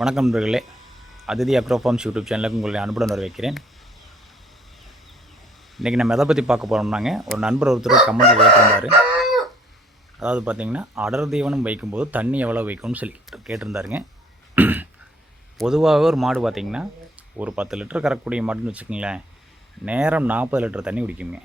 வணக்கம் நண்பர்களே. அதிதி அக்ரோஃபார்ம்ஸ் யூடியூப் சேனலுக்கு உங்களை அனுப்புடன் வரவேற்கிறேன். இன்றைக்கி நம்ம எதை பற்றி பார்க்க போகிறோம்னாங்க ஒரு நண்பர் ஒருத்தர் கமெண்ட் கேட்டிருந்தார். அதாவது பார்த்தீங்கன்னா அடர் தீவனம் வைக்கும்போது தண்ணி எவ்வளோ வைக்கணும்னு சொல்லி கேட்டிருந்தாருங்க. பொதுவாகவே ஒரு மாடு பார்த்திங்கன்னா ஒரு பத்து லிட்டர் கறக்கக்கூடிய மாடுன்னு வச்சுக்கோங்களேன் நேரம் நாற்பது லிட்டர் தண்ணி குடிக்குங்க.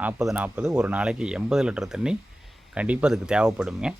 நாற்பது நாற்பது ஒரு நாளைக்கு எண்பது லிட்டர் தண்ணி கண்டிப்பாக அதுக்கு தேவைப்படுங்க.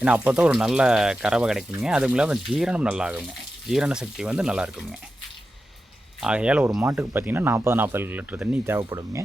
ஏன்னா அப்போ தான் ஒரு நல்ல கறவை கிடைக்குங்க. அதுவும் இல்லாமல் ஜீரணம் நல்லா ஆகுங்க ஜீரண சக்தி வந்து நல்லா இருக்குங்க ஆகையால் ஒரு மாட்டுக்கு பார்த்திங்கன்னா நாற்பது நாற்பது லிட்டர் தண்ணி தேவைப்படுங்க.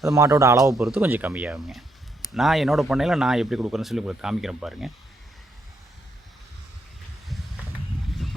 அது மாட்டோட அளவை பொறுத்து கொஞ்சம் கம்மியாகுங்க. நான் என்னோடய பண்ணையில் நான் எப்படி கொடுக்குறேன்னு சொல்லி உங்களுக்கு காமிக்கிறேன் பாருங்கள்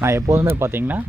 நான் எப்போதுமே பார்த்தீங்கன்னா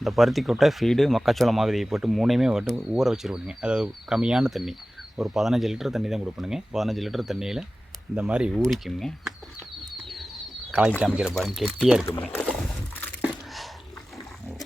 இந்த பருத்தி கொட்டை ஃபீடு மக்காச்சோளம் மாவிதியை போட்டு மூணையுமே வட்டு ஊற வச்சுருவணுங்க அதாவது கம்மியான தண்ணி. ஒரு பதினஞ்சு லிட்டர் தண்ணி தான் கொடுப்பணுங்க பதினஞ்சு லிட்டர் தண்ணியில் இந்த மாதிரி ஊறிக்குங்க. காய் காமிக்கிற பாருங்க கெட்டியாக இருக்குங்க.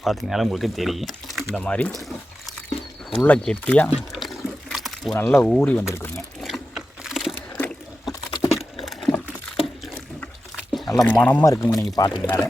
பார்த்தீங்கனால உங்களுக்கு தெரியும். இந்த மாதிரி ஃபுல்லாக கெட்டியாக நல்லா ஊறி வந்திருக்குங்க. நல்ல மனமாக இருக்குங்க நீங்கள் பார்த்தீங்கனால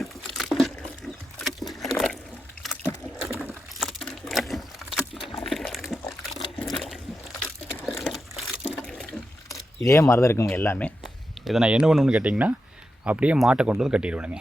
இதே மாதிரி தான் இருக்குங்க எல்லாமே. இதை நான் என்ன பண்ணுவேன்னு கேட்டிங்கன்னா அப்படியே மாட்டை கொண்டு வந்து கட்டிடுவேனுங்க.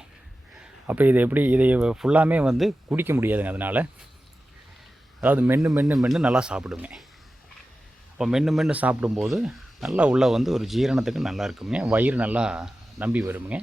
அப்போ இது எப்படி இதை ஃபுல்லாமே வந்து குடிக்க முடியாதுங்க அதனால். அதாவது மென்று மென்று மென்று நல்லா சாப்பிடுங்க. அப்போ மென்று மென்று சாப்பிடும்போது நல்லா உள்ளே வந்து ஒரு ஜீரணத்துக்கு நல்லா இருக்குங்க. வயிறு நல்லா நம்பி வருமுங்க.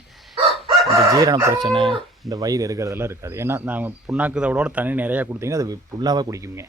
இந்த ஜீரண பிரச்சனை இந்த வயிறு இருக்கிறதெல்லாம் இருக்காது. ஏன்னா நாங்கள் புண்ணாக்குதோட தண்ணி நிறையா கொடுத்தீங்கன்னா அது ஃபுல்லாகவே குடிக்குங்க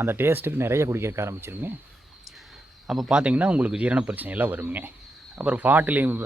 அந்த டேஸ்ட்டுக்கு நிறைய குடிக்க ஆரம்பிச்சிருங்க. அப்போ பார்த்தீங்கன்னா உங்களுக்கு ஜீரண பிரச்சனையெல்லாம் வருங்க. அப்புறம் ஃபாட்டுலேயும்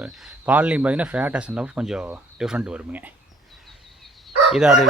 பால்லையும் பார்த்தீங்கன்னா ஃபேட் அண்ட் கொஞ்சம் டிஃப்ரெண்ட் வருங்க. இதை அது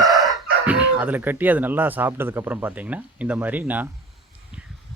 அதில் கட்டி அது நல்லா சாப்பிட்டதுக்கப்புறம் பார்த்தீங்கன்னா இந்த மாதிரி நான்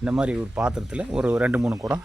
இந்த மாதிரி ஒரு பாத்திரத்தில் ஒரு ரெண்டு மூணு குடம்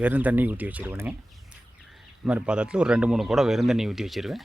வெறும் தண்ணி ஊற்றி வச்சுருவேனுங்க. இந்த மாதிரி பாத்திரத்தில் ஒரு ரெண்டு மூணு குடம் வெறும் தண்ணி ஊற்றி வச்சுருவேன்.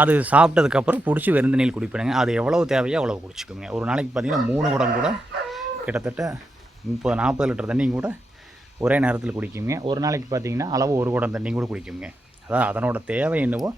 அது சாப்பிட்டதுக்கப்புறம் பிடிச்சி வெறும் தண்ணியில் குடிப்பேனுங்க. அது எவ்வளோ தேவையோ அவ்வளோ குடிச்சிக்கோங்க ஒரு நாளைக்கு பார்த்தீங்கன்னா மூணு குடம் கூட கிட்டத்தட்ட முப்பது நாற்பது லிட்டர் தண்ணி கூட ஒரே நேரத்தில் குடிக்குங்க. ஒரு நாளைக்கு பார்த்தீங்கன்னா அளவு ஒரு குடம் தண்ணி கூட குடிக்குங்க. அதான் அதனோட தேவை என்னவோ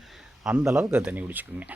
அந்த அளவுக்கு தண்ணி குடிச்சிக்குங்க.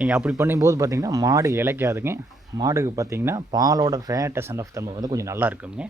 நீங்கள் அப்படி பண்ணும்போது பார்த்தீங்கன்னா மாடு இளைக்காதுங்க மாடுக்கு பார்த்தீங்கன்னா பாலோட ஃபேட்டஸ் அண்ட் ஆஃப் தன்மை வந்து கொஞ்சம் நல்லா இருக்குங்க.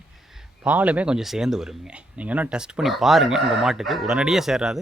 பாலுமே கொஞ்சம் சேர்ந்து வருங்க. நீங்கள் என்ன டெஸ்ட் பண்ணி பாருங்கள் உங்கள் மாட்டுக்கு உடனடியே சேராது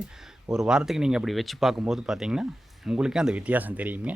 ஒரு வாரத்துக்கு நீங்கள் அப்படி வச்சு பார்க்கும்போது பார்த்தீங்கன்னா உங்களுக்கே அந்த வித்தியாசம் தெரியுங்க.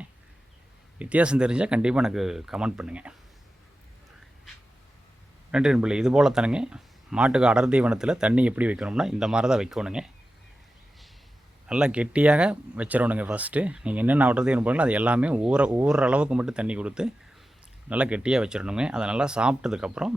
வித்தியாசம் தெரிஞ்சால் கண்டிப்பாக எனக்கு கமெண்ட் பண்ணுங்கள் நன்றி நண்பர்களே இது போல் தானுங்க மாட்டுக்கு அடர் தீவனத்தில் தண்ணி எப்படி வைக்கணும்னா இந்த மாதிரி தான் வைக்கணுங்க. நல்லா கெட்டியாக வச்சிடணுங்க ஃபஸ்ட்டு நீங்கள் என்னென்ன அடர் தீவனம் போடணும் அது எல்லாமே ஊற ஊற அளவுக்கு மட்டும் தண்ணி கொடுத்து நல்லா கெட்டியாக வச்சிடணுங்க அதை நல்லா சாப்பிட்டதுக்கப்புறம்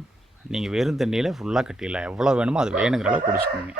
நீங்கள் வெறும் தண்ணியில் ஃபுல்லாக கட்டிடலாம். எவ்வளோ வேணுமோ அது வேணுங்கிற அளவு குடிச்சிக்கோங்க.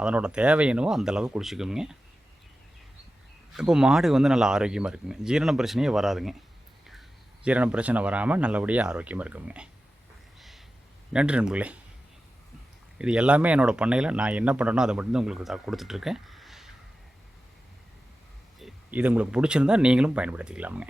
அதனோட தேவை என்னவோ அந்தளவு குடிச்சிக்கோங்க. இப்போ மாடு வந்து நல்லா ஆரோக்கியமாக இருக்குங்க. ஜீரண பிரச்சனையே வராதுங்க. ஜீரண பிரச்சனை வராமல் நல்லபடியாக ஆரோக்கியமாக இருக்குங்க. நன்றி நண்பர்களே. இது எல்லாமே என்னோடய பண்ணையில் நான் என்ன பண்ணுறேனோ அதை மட்டும்தான் உங்களுக்கு தான் கொடுத்துட்ருக்கேன். இது உங்களுக்கு பிடிச்சிருந்தா நீங்களும் பயன்படுத்திக்கலாமுங்க.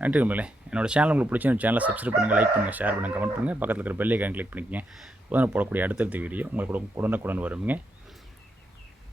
நன்றி நண்பர்களே. என்னோடய சேனல் உங்களுக்கு பிடிச்சி சேனலை சப்ஸ்கிரைப் பண்ணுங்கள் லைக் பண்ணுங்கள் ஷேர் பண்ணுங்கள் கமெண்ட் பண்ணுங்கள் பக்கத்தில் இருக்கிற பெல் ஐக்கான் கிளிக் பண்ணிக்கங்க. உடனே போடக்கூடிய அடுத்தடுத்த வீடியோ உங்களுக்கு உடனுக்குடன் வருங்க.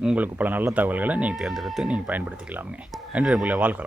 உங்களுக்கு பல நல்ல தகவல்களை நீங்கள் தேர்ந்தெடுத்து நீங்கள் பயன்படுத்திக்கலாமுங்க. நன்றி நண்பர்களே. வாழ்க்கை